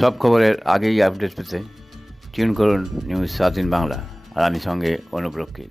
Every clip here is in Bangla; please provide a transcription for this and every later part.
সব খবরের আগেই আপডেট পেতে টিউন করুন নিউজ স্বাধীন বাংলা আর আমি সঙ্গে অনুপ্রক্ষিত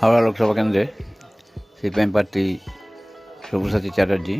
হাওড়া লোকসভা কেন্দ্রে সিপিএম প্রার্থী সব্যসাচী চ্যাটার্জি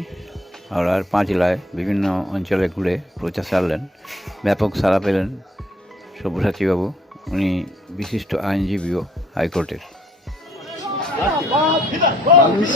হাওড়ার পাঁচ জেলায় বিভিন্ন অঞ্চলে ঘুরে প্রচার সারলেন, ব্যাপক সাড়া পেলেন সব্যসাচীবাবু উনি বিশিষ্ট আইনজীবীও হাইকোর্টের। মানুষ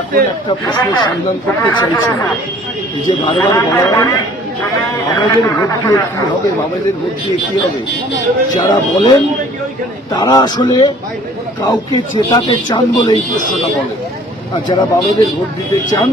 এখন একটা প্রশ্নের সন্ধান করতে চাইছে। যে বারবার বলা আমাদের দিয়ে কি হবে ভোট দিয়ে কি হবে? যারা বলেন, তারা আসলে কাউকে চেতাতে চান বলে এই প্রশ্নটা বলে। আর যারা বাবাদের ভোট দিতে চান,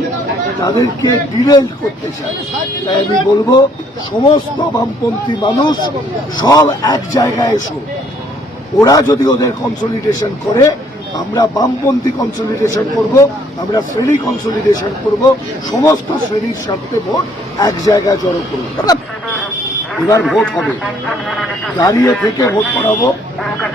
তাদেরকে ডিরেল করতে চান। তাই আমি বলব, সমস্ত বামপন্থী মানুষ সব এক জায়গায় এসো। ওরা যদি ওদের কনসলিডেশন করে আমরা বামপন্থী কনসলিডেশন করব, আমরা শ্রেণি কনসলিডেশন করব, সমস্ত শ্রেণির স্বার্থে ভোট এক জায়গায় জড়ো করব। এবার ভোট হবে। দাঁড়িয়ে থেকে ভোট করাবো।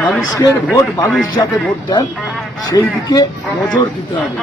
মানুষকে ভোট, মানুষ যাতে ভোট দেন, সেই দিকে নজর দিতে হবে।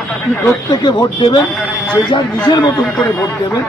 প্রত্যেকে ভোট দেবেন সে যার নিজের মতন করে ভোট দেবেন,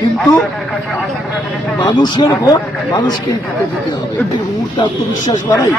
কিন্তু মানুষের ভোট মানুষকেই দিতে দিতে হবে। মুহূর্তে আত্মবিশ্বাস বাড়াই।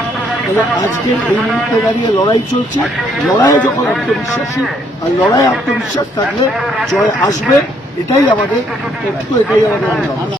তাহলে আজকের এই মুহূর্তে দাঁড়িয়ে লড়াই চলছে লড়াইয়ে যখন আত্মবিশ্বাসী আর লড়াইয়ে আত্মবিশ্বাস থাকলে জয় আসবে, এটাই আমাদের এটাই আমাদের।